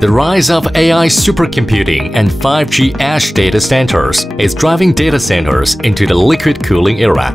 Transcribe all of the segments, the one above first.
The rise of AI supercomputing and 5G edge data centers is driving data centers into the liquid cooling era.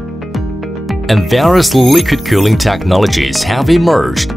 And various liquid cooling technologies have emerged.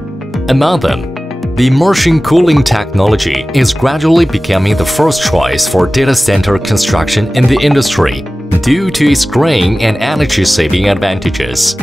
Among them, the immersion cooling technology is gradually becoming the first choice for data center construction in the industry due to its green and energy-saving advantages.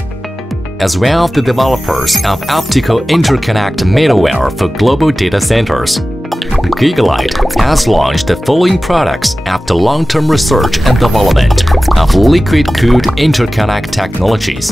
As well as the developers of optical interconnect middleware for global data centers, Gigalight has launched the following products after long-term research and development of liquid-cooled interconnect technologies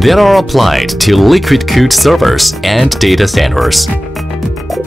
that are applied to liquid-cooled servers and data centers.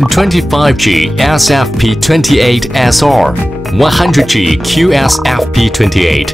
25G SFP28SR, 100G QSFP28,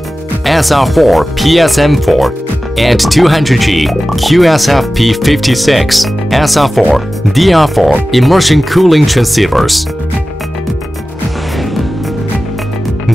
SR4 PSM4, and 200G QSFP56, SR4, DR4 immersion cooling transceivers.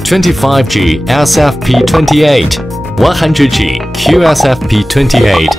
25G SFP28, 100G QSFP28,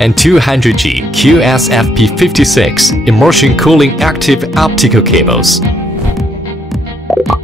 and 200G QSFP56 immersion cooling active optical cables.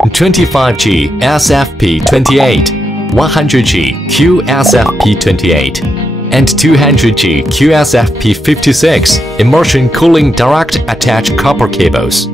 25G SFP28, 100G QSFP28, and 200G QSFP56 immersion cooling direct attach copper cables.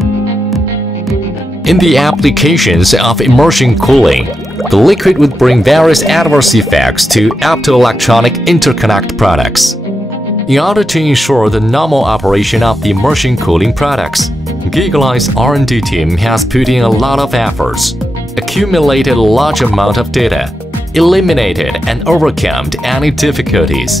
In the applications of immersion cooling, the liquid would bring various adverse effects to optoelectronic interconnect products. In order to ensure the normal operation of the immersion cooling products, Gigalight's R&D team has put in a lot of efforts accumulated a large amount of data, eliminated and overcome any difficulties,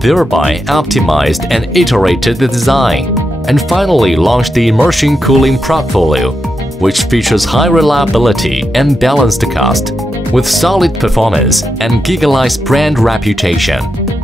thereby optimized and iterated the design, and finally launched the immersion cooling portfolio, which features high reliability and balanced cost, with solid performance and Gigalight's brand reputation.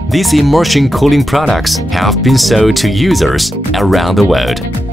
These immersion cooling products have been sold to users around the world.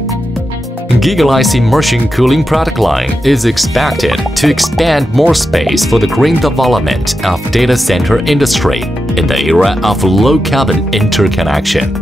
Gigalight's immersion cooling product line is expected to expand more space for the green development of data center industry in the era of low-carbon interconnection.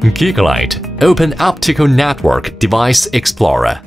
Gigalight Open Optical Network Device Explorer